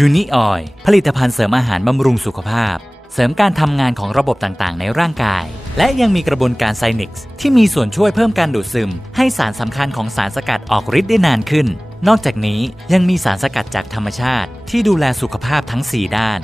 ยูนิออยผลิตภัณฑ์เสริมอาหารบำรุงสุขภาพ เสริมการทำงานของระบบต่างๆ ในร่างกาย และยังมีกระบวนการไซนิกซ์ที่มีส่วนช่วยเพิ่มการดูดซึม ให้สารสำคัญของสารสกัดออกฤทธิ์ได้นานขึ้น นอกจากนี้ยังมีสารสกัดจากธรรมชาติ ที่ดูแลสุขภาพทั้ง 4 ด้าน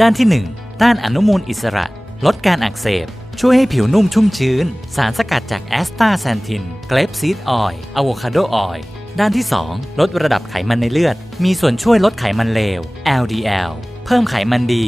ด้านที่ 1 ต้านอนุมูลอิสระ ลดการอักเสบช่วยให้ผิวนุ่มชุ่มชื้น สารสกัดจากแอสตาแซนทิน เกรปซีดออยล์อะโวคาโดออยล์ ด้านที่ 2 ลดระดับไขมันในเลือด มีส่วนช่วยลดไขมันเลว LDL เพิ่มไขมันดี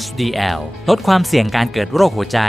HDL ลดความเสี่ยงการเกิดโรคหัวใจ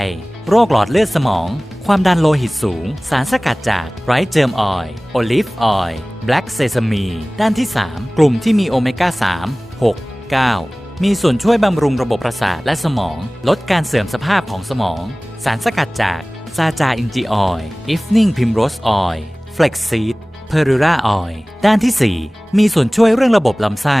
โรคหลอดเลือดสมอง ความดันโลหิตสูง สารสกัดจากไรซ์เจิมออยล์โอลิฟออยล์แบล็กเซซามีด้านที่ 3 กลุ่มที่มีโอเมก้า 3 6 9มีส่วนช่วยบำรุงระบบประสาทและสมอง ลดการเสื่อมสภาพของสมอง สารสกัดจาก ซาจาอินจิออยล์อิฟนิงพิมโรสออยล์เฟล็กซีด เพอรูราออยด้านที่ 4 มีส่วนช่วยเรื่องระบบลำไส้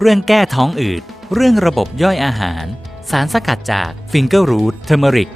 เรื่องแก้ท้องอืด เรื่องระบบย่อยอาหาร สารสกัดจากฟิงเกอร์รูทเทอร์มริก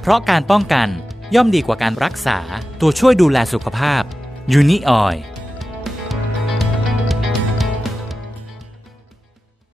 เพราะการป้องกันย่อมดีกว่าการรักษาตัวช่วยดูแลสุขภาพยูนิออย